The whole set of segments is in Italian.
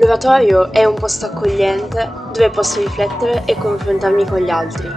L'oratorio è un posto accogliente dove posso riflettere e confrontarmi con gli altri.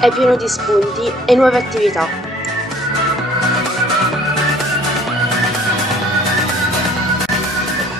È pieno di spunti e nuove attività.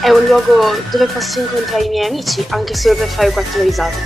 È un luogo dove posso incontrare i miei amici anche solo per fare quattro risate.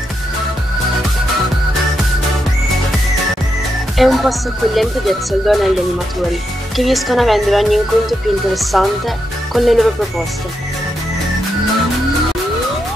È un posto accogliente grazie al dono agli animatori, che riescono a rendere ogni incontro più interessante con le loro proposte.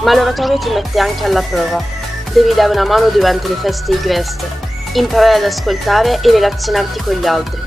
Ma l'oratorio ti mette anche alla prova. Devi dare una mano durante le feste di Grest, imparare ad ascoltare e relazionarti con gli altri.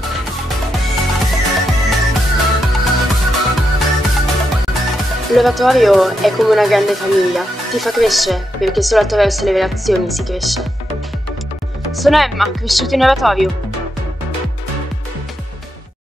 L'oratorio è come una grande famiglia, ti fa crescere perché solo attraverso le relazioni si cresce. Sono Emma, cresciuta in oratorio.